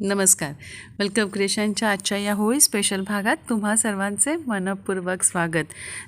नमस्कार. वेलकम क्रिएशनच्या आजच्या या होळी स्पेशल भागात तुम्हा सर्वांचे मनपूर्वक स्वागत.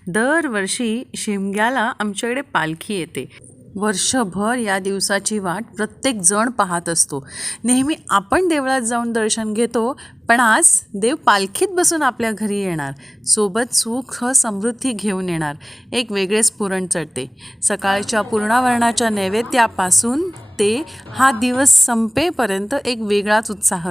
दरवर्षी शिमग्याला आमच्याकडे पालखी येते. वर्षभर या दिवसाची वाट प्रत्येक जण पाहत असतो. नेहमी आपण देवळात जाऊन दर्शन घेतो पण आज देव पालखीत बसून आपल्या घरी येणार. सोबत सुख समृद्धी घेऊन येणार. एक वेगळेच पुरण चढते. सकाळच्या पूर्णावरणाच्या नैवेद्यापासून ते हा दिवस संपेपर्यंत एक वेगळाच उत्साह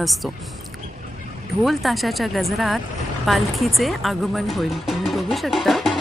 असतो. ढोल ताशाच्या गजरात पालखीचे आगमन होईल. तुम्ही बघू शकता.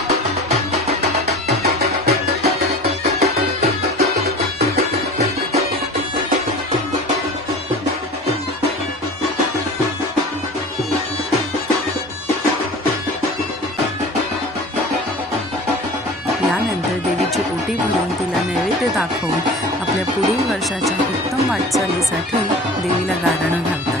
त्यानंतर देवीची ओटी भरून तिला नैवेद्य दाखवून आपल्या पुढील वर्षाच्या उत्तम वाटचालीसाठी देवीला गारणं घालतात.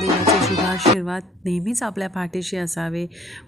देवीचे शुभाशीर्वाद नेहमीच आपल्या पाठीशी असावे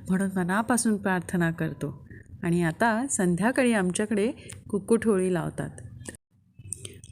म्हणून मनापासून प्रार्थना करतो. आणि आता संध्याकाळी आमच्याकडे कुक्कुट होळी लावतात.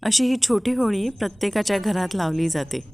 अशी ही छोटी होळी प्रत्येकाच्या घरात लावली जाते.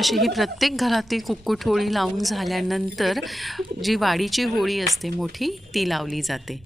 अशी ही प्रत्येक घरातील कुक्कुट होळी लावून झाल्यानंतर जी वाडीची होळी असते मोठी ती लावली जाते.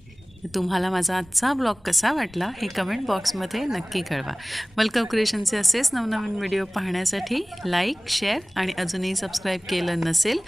तुम्हाला माझा आजचा ब्लॉग कसा वाटला हे कमेंट बॉक्समध्ये नक्की कळवा. वेलकम क्रिएशनचे असेच नवनवीन व्हिडिओ पाहण्यासाठी लाईक शेअर आणि अजूनही सबस्क्राईब केलं नसेल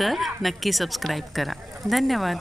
तर नक्की सबस्क्राईब करा. धन्यवाद.